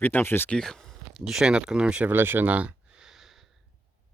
Witam wszystkich. Dzisiaj natknąłem się w lesie na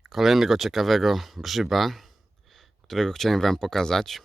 kolejnego ciekawego grzyba, którego chciałem Wam pokazać.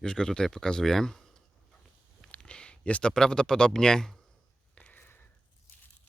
Już go tutaj pokazuję. Jest to prawdopodobnie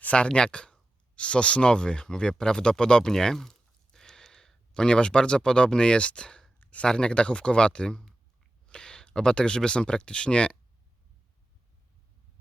sarniak sosnowy. Mówię prawdopodobnie, ponieważ bardzo podobny jest sarniak dachówkowaty. Oba te grzyby są praktycznie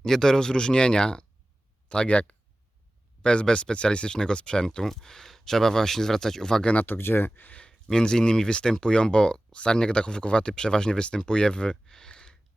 nie do rozróżnienia, tak jak bez, bez specjalistycznego sprzętu. Trzeba właśnie zwracać uwagę na to, gdzie między innymi występują, bo sarniak dachówkowaty przeważnie występuje w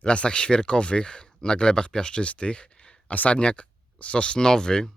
lasach świerkowych, na glebach piaszczystych, a sarniak sosnowy,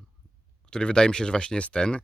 który wydaje mi się, że właśnie jest ten,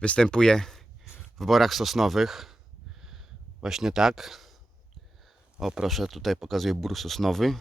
występuje w borach sosnowych. Właśnie tak. O proszę, tutaj pokazuję bór sosnowy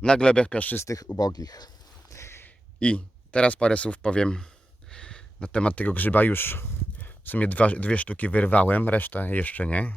na glebach piaszczystych ubogich. I teraz parę słów powiem na temat tego grzyba. Już w sumie dwa, dwie sztuki wyrwałem, reszta jeszcze nie.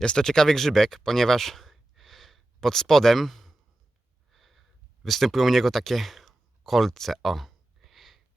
Jest to ciekawy grzybek, ponieważ pod spodem występują u niego takie kolce. O,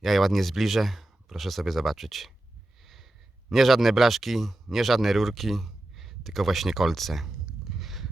ja je ładnie zbliżę, proszę sobie zobaczyć. Nie żadne blaszki, nie żadne rurki, tylko właśnie kolce.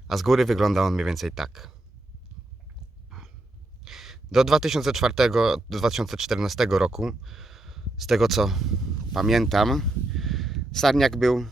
A z góry wygląda on mniej więcej tak. Do 2004 do 2014 roku, z tego co pamiętam, sarniak był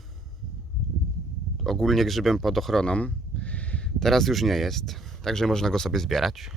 ogólnie grzybem pod ochroną. Teraz już nie jest, także można go sobie zbierać.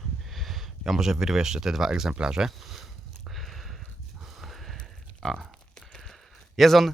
Ja może wyrwę jeszcze te dwa egzemplarze. O. Jest on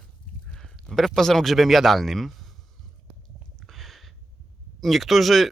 wbrew pozorom grzybem jadalnym. Niektórzy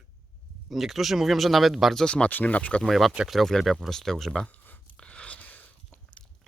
Niektórzy mówią, że nawet bardzo smacznym, na przykład moja babcia, która uwielbia po prostu tego grzyba.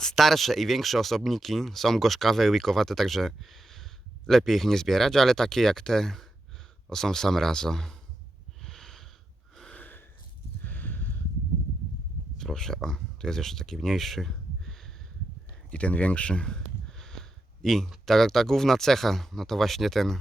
Starsze i większe osobniki są gorzkawe i także lepiej ich nie zbierać, ale takie jak te to są w sam raz. O. Proszę, o, tu jest jeszcze taki mniejszy i ten większy. I ta, ta główna cecha, no to właśnie ten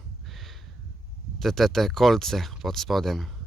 te, te, te kolce pod spodem.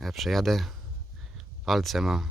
Ja przejadę palcem, o.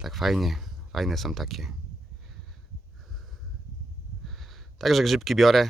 Tak fajnie, fajne są takie. Także grzybki biorę,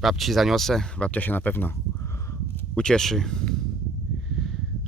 babci zaniosę, babcia się na pewno ucieszy.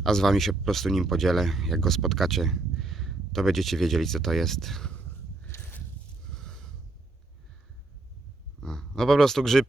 A z wami się po prostu nim podzielę. Jak go spotkacie, to będziecie wiedzieli co to jest. No, no po prostu grzyb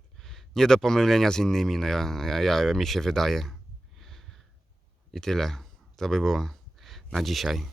nie do pomylenia z innymi, no ja, ja, ja mi się wydaje. I tyle. To by było na dzisiaj.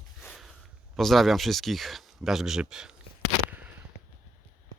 Pozdrawiam wszystkich. Dasz Grzyb.